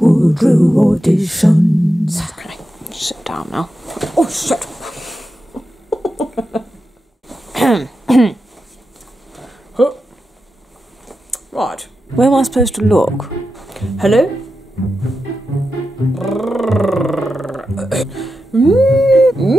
Woodrow auditions. Okay, sit down now. Oh shit! Right. Where am I supposed to look? Hello? Mm, mm,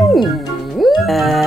mm. Uh,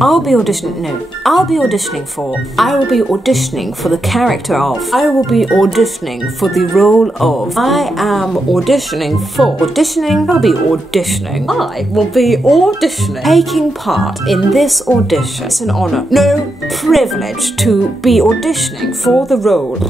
I'll be auditioning. No, I'll be auditioning for. I will be auditioning for the character of. I will be auditioning for the role of. I am auditioning for. Auditioning. I'll be auditioning. I will be auditioning. Taking part in this audition. It's an honour. No privilege to be auditioning for the role.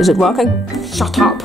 Is it working? Shut up.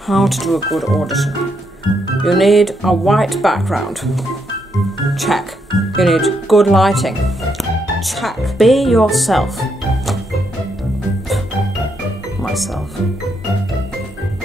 How to do a good audition. You need a white background. Check. You need good lighting. Check. Be yourself. Myself.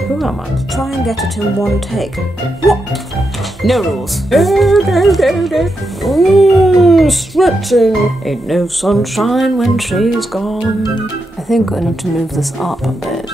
Who am I? Try and get it in one take. What? No rules. No, no, no, no. Ooh, stretching. Ain't no sunshine when she's gone. I think I need to move this up a bit.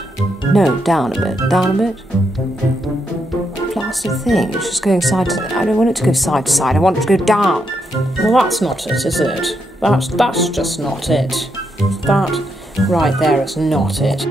No, down a bit. Down a bit blasted thing. It's just going side to. I don't want it to go side to side. I want it to go down. Well, that's not it, is it? That's that's just not it. That right there is not it.